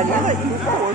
他们已我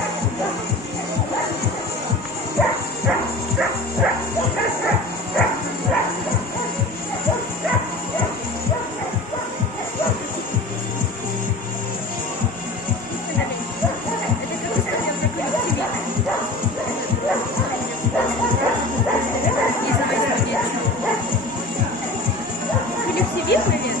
定没联系。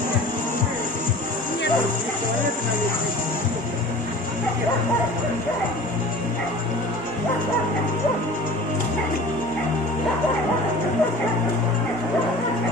今年昨日他们联系。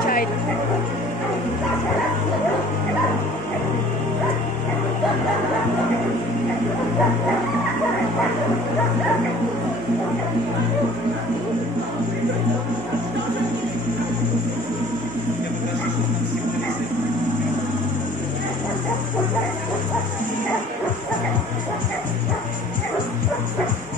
差一。